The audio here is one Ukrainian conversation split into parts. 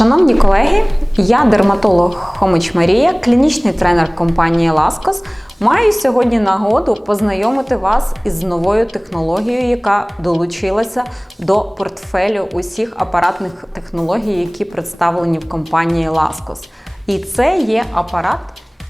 Шановні колеги, я дерматолог Хомич Марія, клінічний тренер компанії Ласкос. Маю сьогодні нагоду познайомити вас із новою технологією, яка долучилася до портфелю усіх апаратних технологій, які представлені в компанії Ласкос. І це є апарат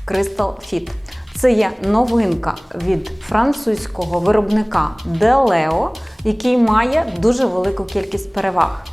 Crystal Fit. Це є новинка від французького виробника Deleo, який має дуже велику кількість переваг.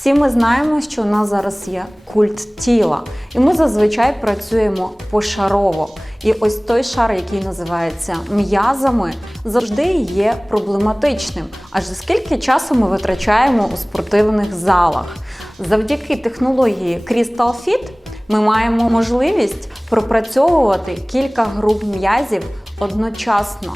Всі ми знаємо, що у нас зараз є культ тіла, і ми зазвичай працюємо пошарово. І ось той шар, який називається м'язами, завжди є проблематичним. Адже скільки часу ми витрачаємо у спортивних залах? Завдяки технології Crystal Fit ми маємо можливість пропрацьовувати кілька груп м'язів одночасно.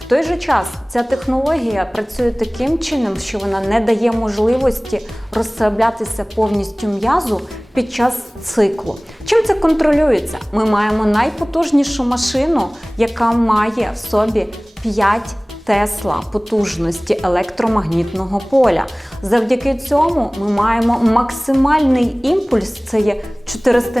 Той же час ця технологія працює таким чином, що вона не дає можливості розслаблятися повністю м'язу під час циклу. Чим це контролюється? Ми маємо найпотужнішу машину, яка має в собі 5 Тесла потужності електромагнітного поля. Завдяки цьому ми маємо максимальний імпульс, це є 400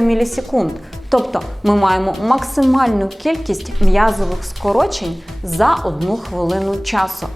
мілісекунд. Тобто ми маємо максимальну кількість м'язових скорочень за одну хвилину часу.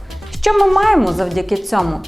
Що ми маємо завдяки цьому?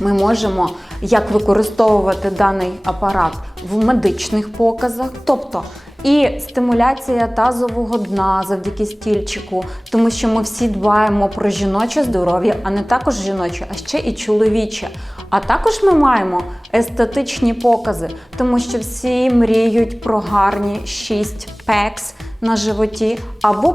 Ми можемо як використовувати даний апарат в медичних показах, тобто і стимуляція тазового дна завдяки стільчику, тому що ми всі дбаємо про жіноче здоров'я, а не також жіноче, а ще і чоловіче. А також ми маємо естетичні покази, тому що всі мріють про гарні 6 пекс на животі або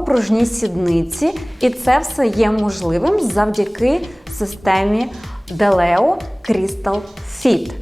пружні сідниці, і це все є можливим завдяки системі Deleo Crystal Fit.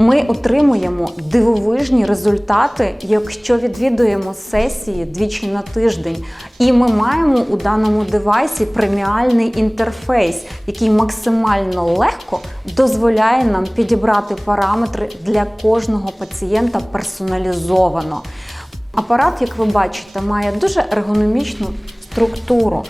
Ми отримуємо дивовижні результати, якщо відвідуємо сесії двічі на тиждень. І ми маємо у даному девайсі преміальний інтерфейс, який максимально легко дозволяє нам підібрати параметри для кожного пацієнта персоналізовано. Апарат, як ви бачите, має дуже ергономічну структуру.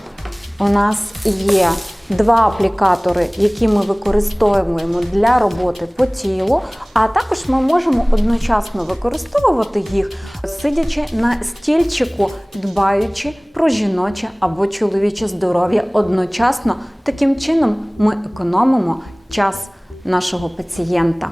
У нас є два аплікатори, які ми використовуємо для роботи по тілу, а також ми можемо одночасно використовувати їх, сидячи на стільчику, дбаючи про жіноче або чоловіче здоров'я одночасно. Таким чином ми економимо час нашого пацієнта.